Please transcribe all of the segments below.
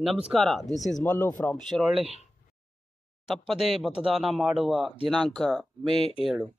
ನಮಸ್ಕಾರ this is Mallu from Shirolli. ತಪ್ಪದೇ ಮತದಾನ ಮಾಡುವ ದಿನಾಂಕ ಮೇ ಏಳು.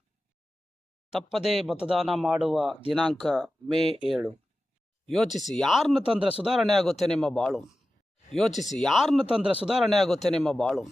ತಪ್ಪದೇ ಮತದಾನ ಮಾಡುವ ದಿನಾಂಕ ಮೇ ಏಳು. ಯೋಚಿಸಿ ಯಾರನ್ನ ತಂದರೆ ಸುಧಾರಣೆ ಆಗುತ್ತೆ ನಿಮ್ಮ ಬಾಳು? ಯೋಚಿಸಿ ಯಾರನ್ನ ತಂದರೆ ಸುಧಾರಣೆ ಆಗುತ್ತೆ ನಿಮ್ಮ ಬಾಳು?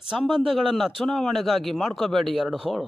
ಸಂಬಂಧಗಳನ್ನು ಚುನಾವಣೆಗಾಗಿ ಮಾಡ್ಕೋಬೇಡಿ ಎರಡು ಹೋಳು.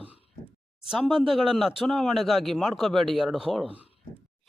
ಸಂಬಂಧಗಳನ್ನು ಚುನಾವಣೆಗಾಗಿ ಮಾಡ್ಕೋಬೇಡಿ ಎರಡು ಹೋಳು.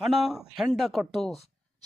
ಹಣ, ಹೆಂಡ ಕೊಟ್ಟು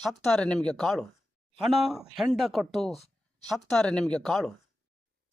ಹಾಕ್ತಾರೆ ನಿಮಗೆ ಕಾಳು. ಹಣ, ಹೆಂಡ ಕೊಟ್ಟು ಹಾಕ್ತಾರೆ ನಿಮಗೆ ಕಾಳು.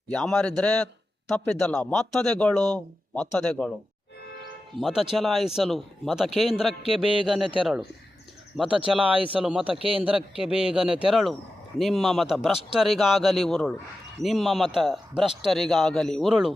ಯಾಮಾರಿದ್ರೆ ತಪ್ಪಿದ್ದಲ್ಲ, ಮತ್ತದೆಗಳು ಮತ್ತದೆಗಳು. ಮತ ಚಲಾಯಿಸಲು ಮತ ಕೇಂದ್ರಕ್ಕೆ ಬೇಗನೆ ತೆರಳು. ಮತ ಚಲಾಯಿಸಲು ಮತ ಕೇಂದ್ರಕ್ಕೆ ಬೇಗನೆ ತೆರಳು. ನಿಮ್ಮ ಮತ ಭ್ರಷ್ಟರಿಗಾಗಲಿ ಉರುಳು. ನಿಮ್ಮ ಮತ ಭ್ರಷ್ಟರಿಗಾಗಲಿ ಉರುಳು.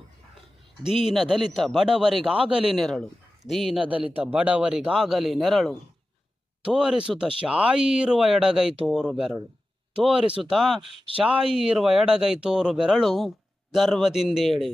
ದೀನ ದಲಿತ ಬಡವರಿಗಾಗಲಿ ನೆರಳು. ದೀನ ದಲಿತ ಬಡವರಿಗಾಗಲಿ ನೆರಳು. ತೋರಿಸುತ್ತ ಶಾಯಿ ಇರುವ ಎಡಗೈ ತೋರು ಬೆರಳು. ತೋರಿಸುತ್ತ ಶಾಯಿ ಇರುವ ಎಡಗೈ ತೋರು ಬೆರಳು ಗರ್ವದಿಂದೇಳಿ.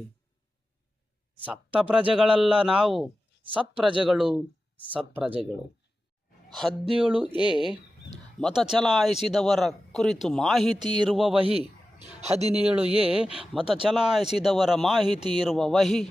ಸತ್ತ ಪ್ರಜೆಗಳಲ್ಲ ನಾವು ಸತ್ಪ್ರಜೆಗಳು ಸತ್ಪ್ರಜೆಗಳು ಹದಿನೇಳು ಎ, ಮತ ಚಲಾಯಿಸಿದವರ ಕುರಿತು ಮಾಹಿತಿ ಇರುವ ವಹಿ. ಹದಿನೇಳು ಎ, ಮತ ಚಲಾಯಿಸಿದವರ ಮಾಹಿತಿ ಇರುವ ವಹಿ.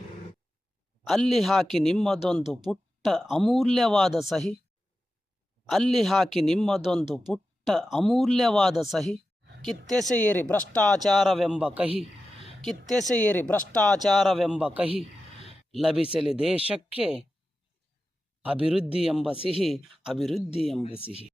ಅಲ್ಲಿ ಹಾಕಿ ನಿಮ್ಮದೊಂದು ಪುಟ್ಟ ಅಮೂಲ್ಯವಾದ ಸಹಿ. ಅಲ್ಲಿ ಹಾಕಿ ನಿಮ್ಮದೊಂದು ಪುಟ್ಟ ಅಮೂಲ್ಯವಾದ ಸಹಿ ಕಿತ್ತೆಸೆಯೇರಿ ಭ್ರಷ್ಟಾಚಾರವೆಂಬ ಕಹಿ ಕಿತ್ತೆಸೆಯೇರಿ ಭ್ರಷ್ಟಾಚಾರವೆಂಬ ಕಹಿ, ಲಭಿಸಲಿ ದೇಶಕ್ಕೆ ಅಭಿವೃದ್ಧಿ ಎಂಬ ಸಿಹಿ, ಅಭಿವೃದ್ಧಿ ಎಂಬ ಸಿಹಿ.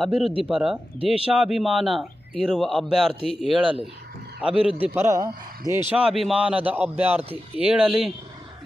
ಅಭಿವೃದ್ಧಿ ಪರ ದೇಶಾಭಿಮಾನ ಇರುವ ಅಭ್ಯರ್ಥಿ ಏಳಲಿ. ಅಭಿವೃದ್ಧಿ ಪರ ದೇಶಾಭಿಮಾನದ ಅಭ್ಯರ್ಥಿ ಏಳಲಿ.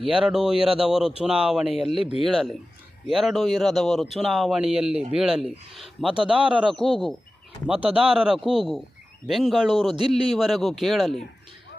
ಎರಡೂ ಇರದವರು ಚುನಾವಣೆಯಲ್ಲಿ ಬೀಳಲಿ. ಎರಡು ಇರದವರು ಚುನಾವಣೆಯಲ್ಲಿ ಬೀಳಲಿ. ಮತದಾರರ ಕೂಗು ಮತದಾರರ ಕೂಗು ಬೆಂಗಳೂರು ದಿಲ್ಲಿವರೆಗೂ ಕೇಳಲಿ.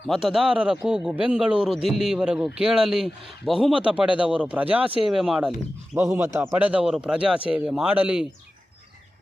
ಮತದಾರರ ಕೂಗು ಬೆಂಗಳೂರು ದಿಲ್ಲಿವರೆಗೂ ಕೇಳಲಿ. ಬಹುಮತ ಪಡೆದವರು ಪ್ರಜಾಸೇವೆ ಮಾಡಲಿ. ಬಹುಮತ ಪಡೆದವರು ಪ್ರಜಾಸೇವೆ ಮಾಡಲಿ.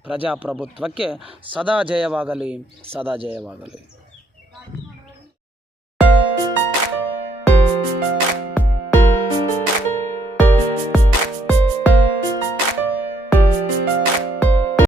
ಪ್ರಜಾಪ್ರಭುತ್ವಕ್ಕೆ ಸದಾ ಜಯವಾಗಲಿ. ಸದಾ ಜಯವಾಗಲಿ.